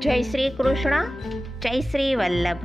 જય શ્રી કૃષ્ણ, જય શ્રી વલ્લભ.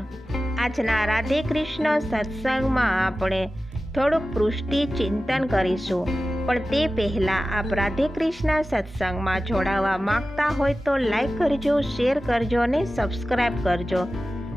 આજના રાધે કૃષ્ણ સત્સંગમાં આપણે થોડુંક પૃષ્ટિ ચિંતન કરીશું. પણ તે પહેલાં આપ રાધે કૃષ્ણ સત્સંગમાં જોડાવા માંગતા હોય તો લાઈક કરજો, શેર કરજો અને સબસ્ક્રાઈબ કરજો.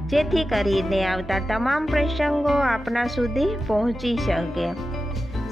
જેથી કરીને આવતા તમામ પ્રસંગો આપના સુધી પહોંચી શકે.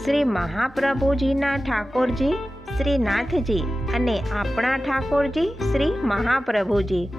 શ્રી મહાપ્રભુજીના ઠાકોરજી શ્રી નાથજી અને આપણા ઠાકોરજી શ્રી મહાપ્રભુજી.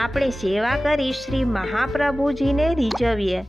આપણે સેવા કરી શ્રી મહાપ્રભુજીને રીઝવીએ,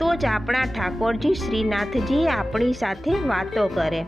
તો જ આપણા ઠાકોરજી શ્રીનાથજી આપણી સાથે વાતો કરે.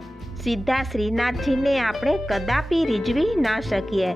સીધા શ્રીનાથજીને આપણે કદાપી રીઝવી ના શકીએ.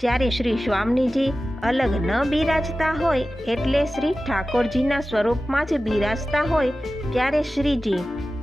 જ્યારે શ્રી સ્વામીજી અલગ ન બિરાજતા હોય, એટલે શ્રી ઠાકોરજીના સ્વરૂપમાં જ બિરાજતા હોય, ત્યારે શ્રીજી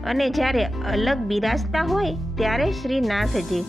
અને જ્યારે અલગ બિરાજતા હોય ત્યારે શ્રીનાથજી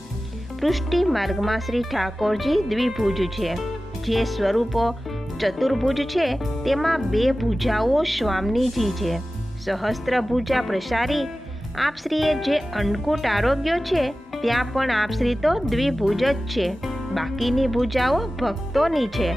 પૃષ્ટિ માર્ગમાં શ્રી ઠાકોરજી દ્વિભુજ છે. જે સ્વરૂપો ચતુર્ભુજ છે, તેમાં બે ભુજાઓ સ્વામીજી છે. સહસ્ત્ર ભુજા પ્રસારી આપશ્રીએ જે અન્નકૂટ આરોગ્ય છે, ત્યાં પણ આપશ્રી તો દ્વિભુજ જ છે. બાકીની ભુજાઓ ભક્તોની છે.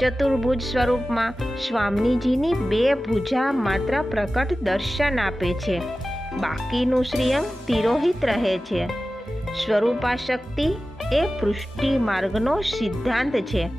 ચતુર્ભુજ સ્વરૂપમાં સ્વામીજીની બે ભુજા માત્ર પ્રકટ દર્શન આપે છે. બાકીનું શ્રીઅંગ તિરોહિત રહે છે. સ્વરૂપાશક્તિ એ પૃષ્ટિ માર્ગનો સિદ્ધાંત છે.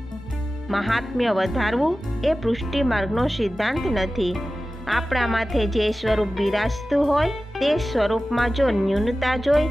મહાત્મ્ય વધારવું એ પૃષ્ટિ માર્ગનો સિદ્ધાંત નથી. આપણા માથે જે સ્વરૂપ બિરાજતું હોય, તે સ્વરૂપમાં જો ન્યૂનતા જોઈ,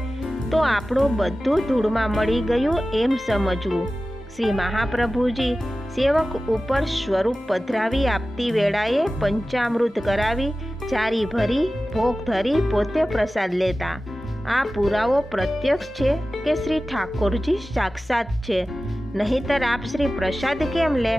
તો આપણું બધું ધૂળમાં મળી ગયું એમ સમજવું. શ્રી મહાપ્રભુજી સેવક ઉપર સ્વરૂપ પધરાવી આપતી વેળાએ પંચામૃત કરાવી, ચારી ભરી, ભોગ ધરી પોતે પ્રસાદ લેતા. આ પુરાવો પ્રત્યક્ષ છે કે શ્રી ઠાકોરજી સાક્ષાત છે? નહીતર આપ શ્રી પ્રસાદ કેમ લે?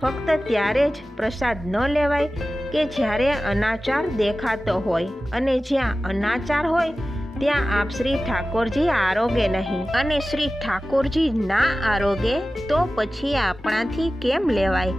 ફક્ત ત્યારે જ પ્રસાદ ન લેવાય કે જ્યારે અનાચાર દેખાતો હોય. અને જ્યાં અનાચાર હોય ત્યાં આપ શ્રી ઠાકોરજી આરોગે નહીં. અને શ્રી ઠાકોરજી ના આરોગે તો પછી આપણાથી કેમ લેવાય?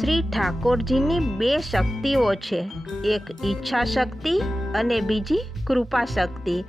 શ્રી ઠાકોરજીની બે શક્તિઓ છે. એક ઈચ્છા શક્તિ અને બીજી કૃપા શક્તિ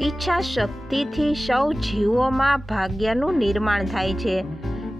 ઈચ્છા શક્તિથી સૌ જીવોમાં ભાગ્યનું નિર્માણ થાય છે.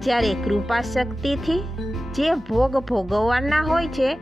જ્યારે કૃપા શક્તિથી જે ભોગ ભોગવવાના હોય છે,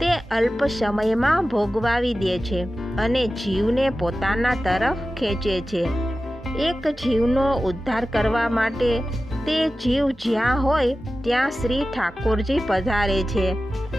તે અલ્પ સમયમાં ભોગવાવી દે છે. અને જીવને પોતાના તરફ ખેંચે છે. એક જીવનો ઉદ્ધાર કરવા માટે તે જીવ જ્યાં હોય ત્યાં શ્રી ઠાકોરજી પધારે છે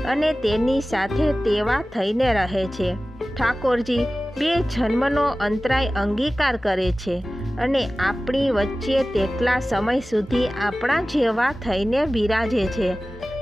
અને તેની સાથે તેવા થઈને રહે છે. ઠાકોરજી બે જન્મનો અંતરાય અંગીકાર કરે છે અને આપણી વચ્ચે તેટલા સમય સુધી આપણા જેવા થઈને બિરાજે છે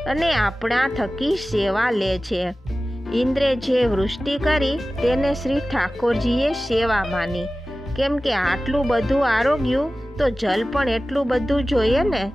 અને આપણા થકી સેવા લે છે. ઇન્દ્રે જે વૃષ્ટિ કરી તેને શ્રી ઠાકોરજીએ સેવા માની. કેમ કે આટલું બધું આરોગ્યું, તો જલ પણ એટલું બધું જોઈએ ને?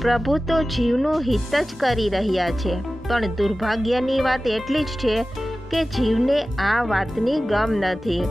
પ્રભુ તો જીવનું હિત જ કરી રહ્યા છે. પણ દુર્ભાગ્યની વાત એટલી જ છે કે જીવને આ વાતની ગમ નથી.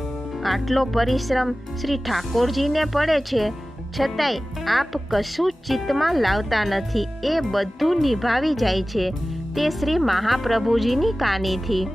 આટલો પરિશ્રમ શ્રી ઠાકોરજીને પડે છે. છતાંય આપ કશું ચિત્તમાં લાવતા નથી. એ બધું નિભાવી જાય છે. તે શ્રી મહાપ્રભુજીની કાનીથી.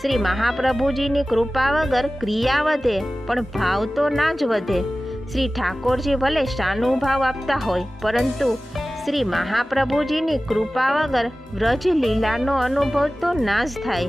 શ્રી મહાપ્રભુજીની કૃપા વગર ક્રિયા વધે, પણ ભાવ તો ના જ વધે. શ્રી ઠાકોરજી ભલે શાનુભાવ આપતા હોય, પરંતુ શ્રી મહાપ્રભુજીની કૃપા વગર વ્રજ લીલાનો અનુભવ તો ના જ થાય.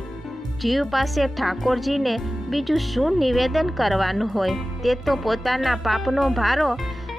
જીવ પાસે ઠાકોરજીને બીજું શું નિવેદન કરવાનું હોય, તે તો પોતાના પાપનો ભારો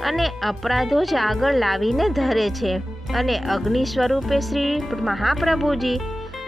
અને અપરાધો જ આગળ લાવીને ધરે છે. અને અગ્નિ સ્વરૂપે શ્રી મહાપ્રભુજી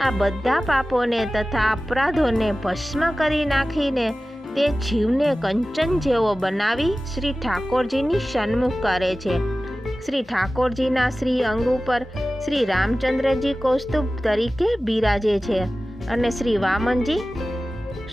આ બધા પાપોને તથા અપરાધોને ભસ્મ કરી નાખીને તે જીવને કંચન જેવો બનાવી શ્રી ઠાકોરજીની સન્મુખ કરે છે. શ્રી ઠાકોરજીના શ્રી અંગ ઉપર શ્રી રામચંદ્રજી કૌસ્તુભ તરીકે બિરાજે છે અને શ્રી વામનજી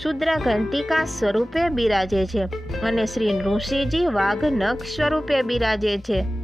શુદ્ર ઘંટિકા સ્વરૂપે બિરાજે છે અને શ્રી નૃસિંહજી વાઘ નખ સ્વરૂપે બિરાજે છે.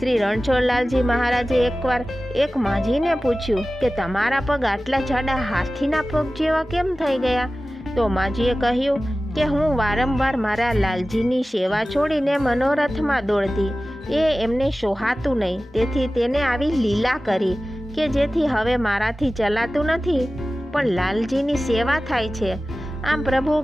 શ્રી રણછોડલાલજી મહારાજે એકવાર એક માજીને પૂછ્યું કે તમારા પગ આટલા જાડા હાથીના પગ જેવા કેમ થઈ ગયા? તો માજીએ કહ્યું કે હું વારંવાર મારા લાલજીની સેવા છોડીને મનોરથમાં દોડતી. એ એમને શોહાતું નહીં. તેથી તેને આવી લીલા કરી કે જેથી હવે મારાથી ચલાતું નથી. પણ લાલજીની સેવા થાય છે. આમ પ્રભુ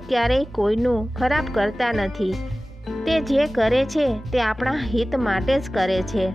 ક્યારેય કોઈનું ખરાબ કરતા નથી. તે જે કરે છે તે આપણા હિત માટે જ કરે છે.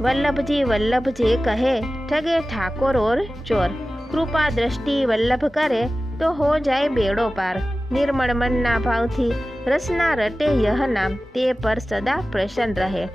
વલ્લભજી વલ્લભ જે કહે, ઠગે ઠાકોર ઓર ચોર. કૃપા દ્રષ્ટિ વલ્લભ કરે તો હો જાય બેડો પાર. નિર્મળ મનના ભાવથી રસના રટે યહ નામ. તે પર સદા પ્રસન્ન રહે.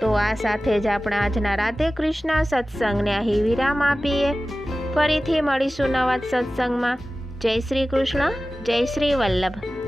તો આ સાથે જ આપણા આજના રાધે કૃષ્ણ સત્સંગને અહીં વિરામ આપીએ. ફરીથી મળીશું નવા સત્સંગમાં. જય શ્રી કૃષ્ણ, જય શ્રી વલ્લભ.